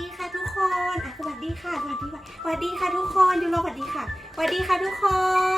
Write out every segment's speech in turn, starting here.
ดีค่ะทุกคนอะสวัสดีค่ะสวัสดีค่ะสวัสดีค่ะทุกคนยูโรสวัสดีค่ะสวัสดีค่ะทุกค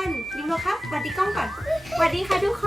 นยูโรครับสวัสดีกล้องก่อนสวัสดีค่ะทุกค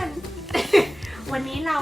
น วันนี้เรา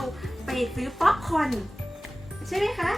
ไปซื้อป๊อปคอร์นใช่ไหมคะ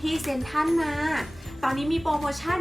ที่เซ็นทรัลมา ตอนนี้มีโปรโมชั่น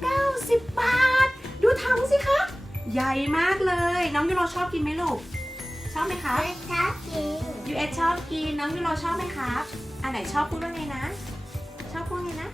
190 บาท ดูถังสิคะ ใหญ่มากเลย น้องยูโรชอบกินไหมลูก ชอบไหมคะไม่ชอบกินยูเอสชอบกิน น้องยูโรชอบไหมครับ อันไหนชอบพูดว่าไงนะ ชอบพูดไงนะ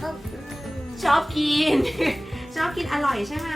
ก็ชอบกิน ชอบกินอร่อยใช่ไหม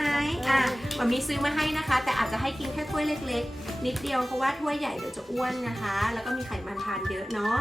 อะมันมีซื้อมาให้นะคะ แต่อาจจะให้กินแค่ถ้วยเล็กๆ นิดเดียวเพราะว่าถ้วยใหญ่เดี๋ยวจะอ้วนนะคะ แล้วก็มีไขมันทานเยอะเนาะ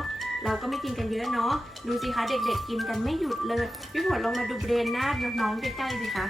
เราก็ไม่กินกันเยอะเนาะดูสิคะเด็กๆกินกันไม่หยุดเลยพี่ผลลงมาดูเบรนหน้าน้องๆใกล้ๆสิคะ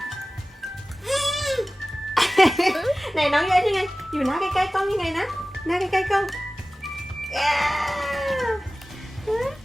ไหนน้องเยอะยังไงอยู่หน้าใกล้ๆกล้องยังไงนะหน้าใกล้ๆกล้องแย่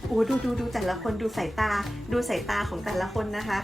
โอ้ดูดูดูแต่ละคนดูสายตา ดูสายตาของแต่ละคนนะคะ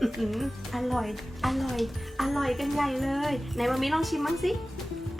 อื้อหืออร่อย อร่อย อร่อยกันใหญ่เลยไหนมามีลองชิมบ้างสิ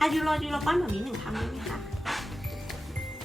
อายูโรยูโรป้อนหมามีหนึ่งคำได้ไหมคะ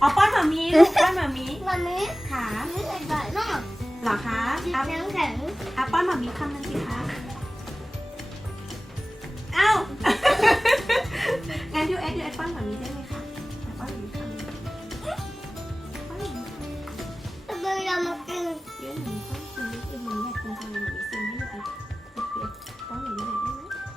อ๋อป้อนหมามีลูกป้อนหมามีวันนี้ค่ะนี่อร่อยมากเหรอคะกินเอาน้ำแข็งเอาป้อนหมามีคำหนึงสิคะ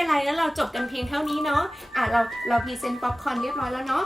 เป็นไรแล้วเราจบกันเพียงเท่านี้เนาะอะเราเราพรีเซนต์ป๊อปคอร์นเรียบร้อยแล้วเนาะ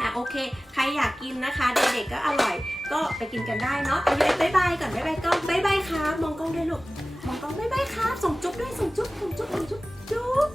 อะโอเค ใครอยากกินนะคะเด็กๆก็อร่อย ก็ไปกินกันได้เนาะเอาอยู่บายบายก่อนบายบายกล้องบายบายครับมองกล้องด้วยลูกมองกล้องบายบายครับส่งจุ๊บด้วยส่งจุ๊บส่งจุ๊บส่งจุ๊บจุ๊บ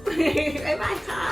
บายบายครับ